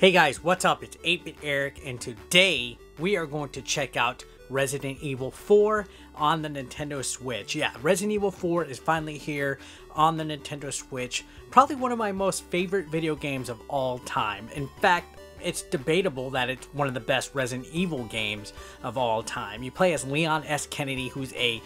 Hey guys, what's up? It's 8-Bit Eric, and today we are going to check out Resident Evil 4 on the Nintendo Switch. Yeah, Resident Evil 4 is finally here on the Nintendo Switch. Probably one of my most favorite video games of all time. In fact, it's debatable that it's one of the best Resident Evil games of all time. You play as Leon S. Kennedy, who's a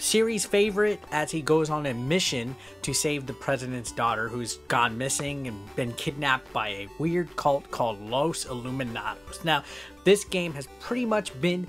series favorite as he goes on a mission to save the president's daughter who's gone missing and been kidnapped by a weird cult called Los Illuminados. Now, this game has pretty much been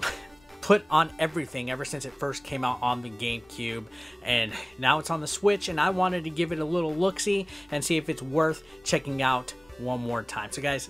put on everything ever since it first came out on the GameCube and now it's on the Switch and I wanted to give it a little look-see and see if it's worth checking out one more time. So guys,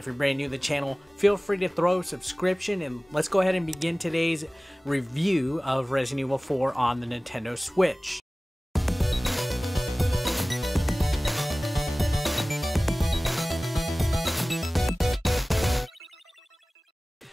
if you're brand new to the channel, feel free to throw a subscription and let's go ahead and begin today's review of Resident Evil 4 on the Nintendo Switch.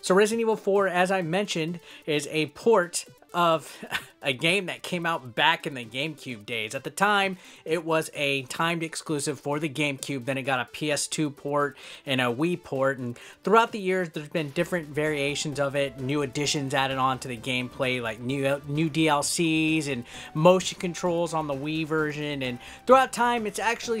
So Resident Evil 4, as I mentioned, is a port of a game that came out back in the GameCube days. At the time, it was a timed exclusive for the GameCube. Then it got a PS2 port and a Wii port. And throughout the years, there's been different variations of it, new additions added on to the gameplay, like new new DLCs and motion controls on the Wii version. And throughout time, it's actually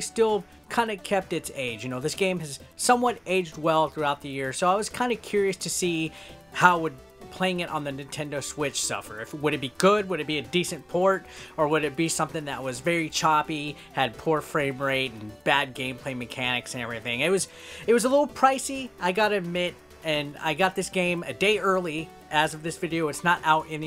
still kind of kept its age. You know, this game has somewhat aged well throughout the year. So I was kind of curious to see how would playing it on the Nintendo Switch suffer? If would it be good? Would it be a decent port, or would it be something that was very choppy, had poor frame rate and bad gameplay mechanics and everything? It was it was a little pricey, I gotta admit, and I got this game a day early as of this video. It's not out in the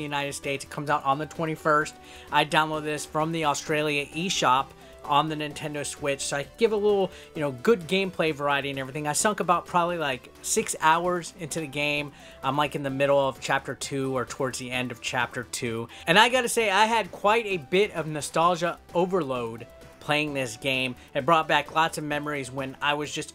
United States. It comes out on the 21st. I downloaded this from the Australia eShop on the Nintendo Switch. So I give a little, you know, good gameplay variety and everything. I sunk about probably like six hours into the game. I'm like in the middle of chapter two or towards the end of chapter two. And I gotta say, I had quite a bit of nostalgia overload playing this game. It brought back lots of memories when I was just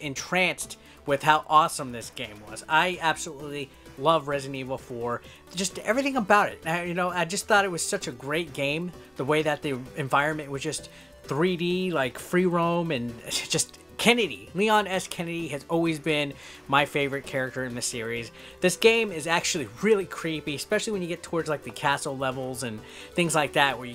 entranced with how awesome this game was. I absolutely love Resident Evil 4. Just everything about it. I, you know, I just thought it was such a great game. The way that the environment was just 3D, like free roam, and just Kennedy. Leon S. Kennedy has always been my favorite character in the series. This game is actually really creepy, especially when you get towards like the castle levels and things like that, where you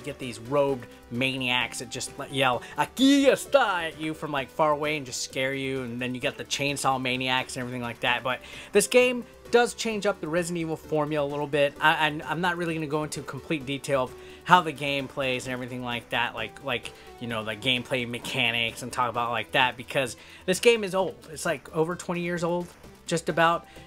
get these robed maniacs that just yell "Aquí está" at you from like far away and just scare you, and then you got the chainsaw maniacs and everything like that. But this game does change up the Resident Evil formula a little bit. I, am not really going to go into complete detail of how the game plays and everything like that, like like you know the gameplay mechanics and talk about like that because this game is old. It's like over 20 years old, just about.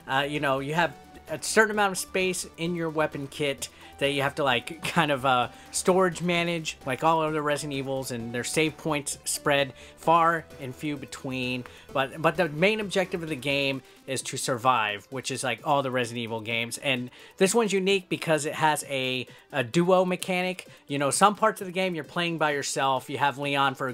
Uh, you know, you have a certain amount of space in your weapon kit that you have to like kind of uh, storage manage like all other Resident Evils and their save points spread far and few between. But but the main objective of the game is to survive which is like all the Resident Evil games. And this one's unique because it has a, a duo mechanic. You know some parts of the game you're playing by yourself. You have Leon for a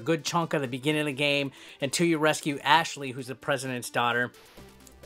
good chunk of the beginning of the game until you rescue Ashley who's the president's daughter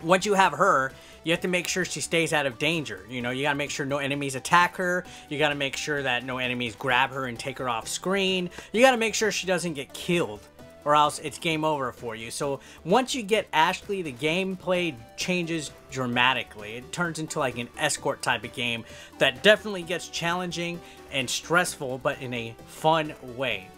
once you have her, you have to make sure she stays out of danger. You know, you gotta make sure no enemies attack her. You gotta make sure that no enemies grab her and take her off screen. You gotta make sure she doesn't get killed or else it's game over for you. So once you get Ashley, the gameplay changes dramatically. It turns into like an escort type of game that definitely gets challenging and stressful, but in a fun way.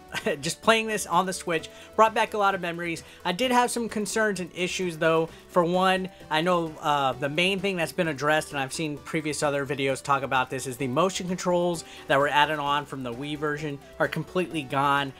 just playing this on the Switch brought back a lot of memories. I did have some concerns and issues though. For one, I know uh, the main thing that's been addressed, and I've seen previous other videos talk about this, is the motion controls that were added on from the Wii version are completely gone.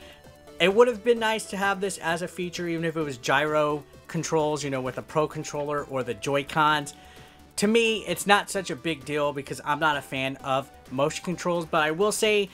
It would have been nice to have this as a feature, even if it was gyro controls, you know, with a Pro Controller or the Joy-Cons. To me, it's not such a big deal because I'm not a fan of motion controls, but I will say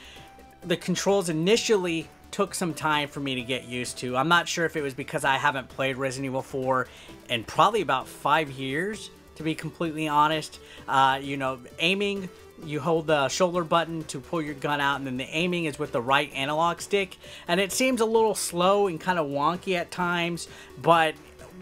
the controls initially took some time for me to get used to. I'm not sure if it was because I haven't played Resident Evil 4 in probably about five years, to be completely honest. Uh, you know, aiming, you hold the shoulder button to pull your gun out, and then the aiming is with the right analog stick. And it seems a little slow and kind of wonky at times, but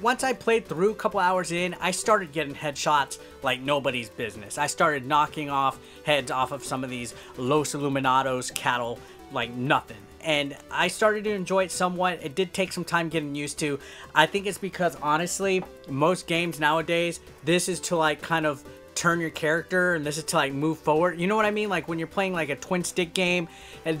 once I played through a couple hours in, I started getting headshots like nobody's business. I started knocking off heads off of some of these Los Illuminados cattle like nothing and I started to enjoy it somewhat. It did take some time getting used to. I think it's because honestly, most games nowadays, this is to like kind of turn your character and this is to like move forward. You know what I mean? Like when you're playing like a twin stick game and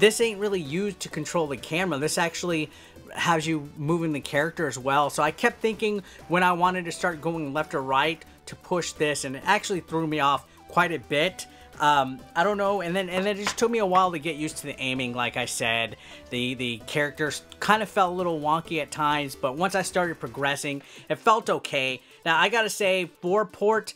this ain't really used to control the camera. This actually has you moving the character as well. So I kept thinking when I wanted to start going left or right to push this and it actually threw me off quite a bit. Um, I don't know, and then and then it just took me a while to get used to the aiming. Like I said, the the characters kind of felt a little wonky at times, but once I started progressing, it felt okay. Now I gotta say, for port,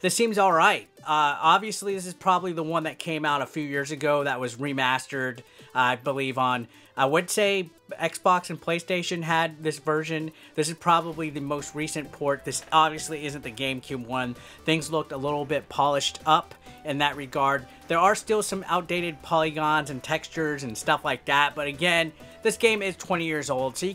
this seems all right. Uh, obviously, this is probably the one that came out a few years ago that was remastered, I believe on I would say Xbox and PlayStation had this version. This is probably the most recent port. This obviously isn't the GameCube one. Things looked a little bit polished up in that regard. There are still some outdated polygons and textures and stuff like that, but again, this game is 20 years old, so you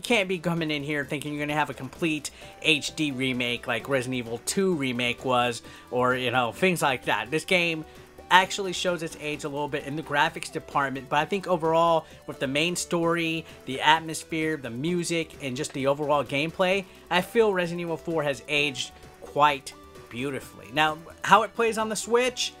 can't be coming in here thinking you're going to have a complete HD remake like Resident Evil 2 remake was, or, you know, things like that. This game actually shows its age a little bit in the graphics department, but I think overall, with the main story, the atmosphere, the music, and just the overall gameplay, I feel Resident Evil 4 has aged quite beautifully. Now, how it plays on the Switch,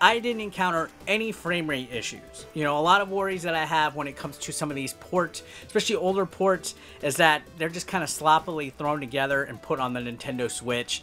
I didn't encounter any frame rate issues. You know, a lot of worries that I have when it comes to some of these ports, especially older ports, is that they're just kind of sloppily thrown together and put on the Nintendo Switch.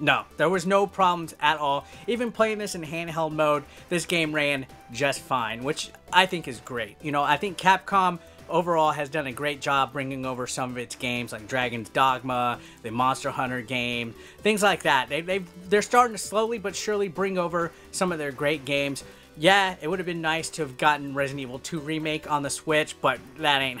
No, there was no problems at all. Even playing this in handheld mode, this game ran just fine, which I think is great. You know, I think Capcom overall has done a great job bringing over some of its games like Dragon's Dogma, the Monster Hunter game, things like that. They, they they're starting to slowly but surely bring over some of their great games. Yeah, it would have been nice to have gotten Resident Evil 2 Remake on the Switch, but that ain't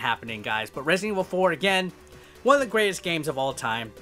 happening, guys. But Resident Evil 4, again, one of the greatest games of all time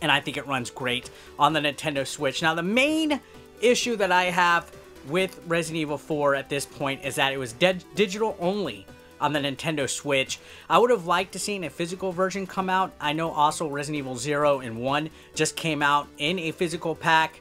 and I think it runs great on the Nintendo Switch. Now, the main issue that I have with Resident Evil 4 at this point is that it was digital only on the Nintendo Switch. I would have liked to seen a physical version come out. I know also Resident Evil 0 and 1 just came out in a physical pack.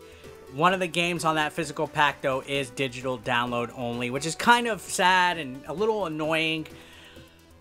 One of the games on that physical pack, though, is digital download only, which is kind of sad and a little annoying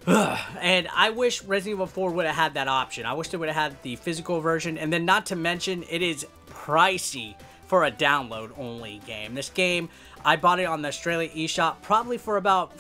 and I wish Resident Evil 4 would have had that option. I wish they would have had the physical version. And then not to mention, it is pricey for a download only game. This game, I bought it on the Australia eShop probably for about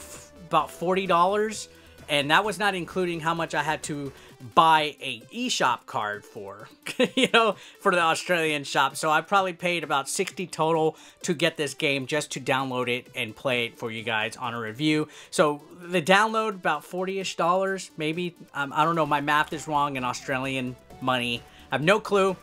about $40 and that was not including how much I had to buy a eShop card for, you know, for the Australian shop. So I probably paid about 60 total to get this game just to download it and play it for you guys on a review. So the download about 40-ish dollars, maybe. Um, I don't know, my math is wrong in Australian money. I have no clue.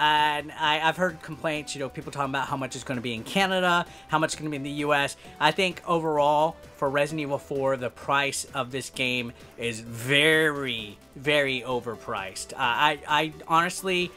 And I, have heard complaints, you know, people talking about how much is going to be in Canada, how much is going to be in the US. I think overall, for Resident Evil 4, the price of this game is very, very overpriced. Uh, I, I honestly,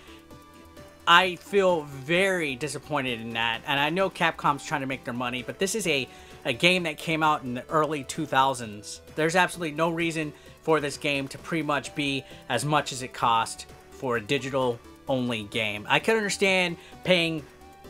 I feel very disappointed in that. And I know Capcom's trying to make their money, but this is a, a game that came out in the early 2000s. There's absolutely no reason for this game to pretty much be as much as it cost for a digital only game. I could understand paying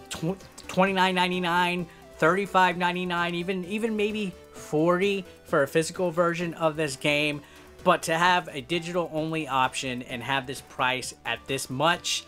$29.99, $35.99, even even maybe 40 for a physical version of this game, but to have a digital only option and have this price at this much,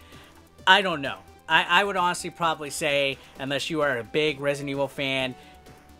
I don't know. I, I would honestly probably say, unless you are a big Resident Evil fan,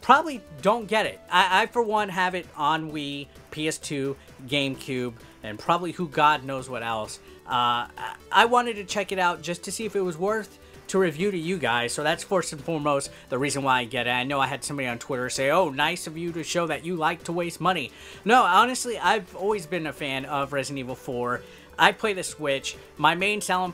probably don't get it. I, I, for one, have it on Wii, PS2, GameCube, and probably who God knows what else. Uh, I wanted to check it out just to see if it was worth to review to you guys. So that's first and foremost the reason why I get it. I know I had somebody on Twitter say, oh, nice of you to show that you like to waste money. No, honestly, I've always been a fan of Resident Evil 4. I play the Switch. My main selling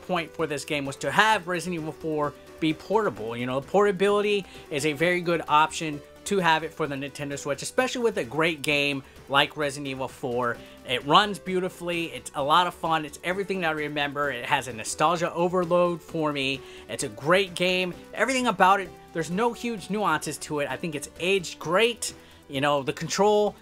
point for this game was to have Resident Evil 4 be portable. You know, portability is a very good option to have it for the Nintendo Switch, especially with a great game like Resident Evil 4. It runs beautifully, it's a lot of fun, it's everything that I remember, it has a nostalgia overload for me, it's a great game, everything about it, there's no huge nuances to it, I think it's aged great, you know, the control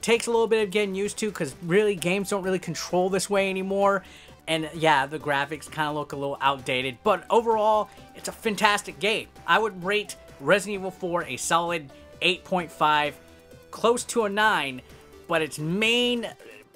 takes a little bit of getting used to because really games don't really control this way anymore, and yeah, the graphics kind of look a little outdated, but overall, it's a fantastic game. I would rate Resident Evil 4 a solid 8.5, close to a 9, but its main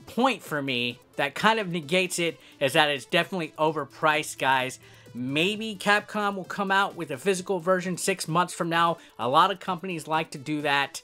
point for me that kind of negates it is that it's definitely overpriced, guys. Maybe Capcom will come out with a physical version six months from now. A lot of companies like to do that.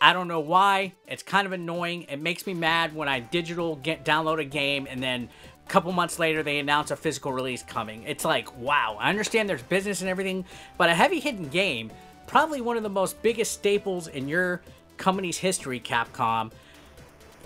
I don't know why. It's kind of annoying. It makes me mad when I digital get download a game and then a couple months later they announce a physical release coming. It's like, wow. I understand there's business and everything, but a heavy hidden game, probably one of the most biggest staples in your company's history, Capcom.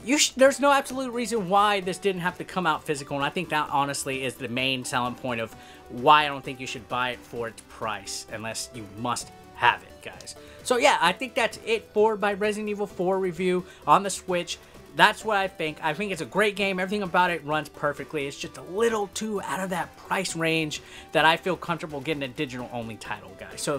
You there's no absolute reason why this didn't have to come out physical, and I think that honestly is the main selling point of why I don't think you should buy it for its price, unless you must have it, guys. So yeah, I think that's it for my Resident Evil 4 review on the Switch. That's what I think. I think it's a great game. Everything about it runs perfectly. It's just a little too out of that price range that I feel comfortable getting a digital-only title, guys. So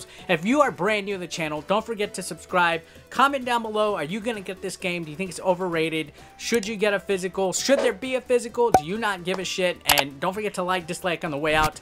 if you are brand new to the channel, don't forget to subscribe. Comment down below, are you going to get this game? Do you think it's overrated? Should you get a physical? Should there be a physical? Do you not give a shit? And don't forget to like, dislike on the way out.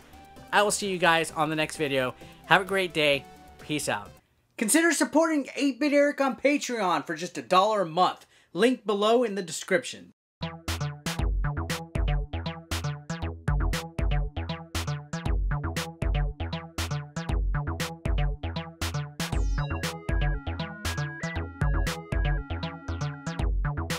I will see you guys on the next video. Have a great day. Peace out. Consider supporting 8-Bit Eric on Patreon for just a dollar a month. Link below in the description.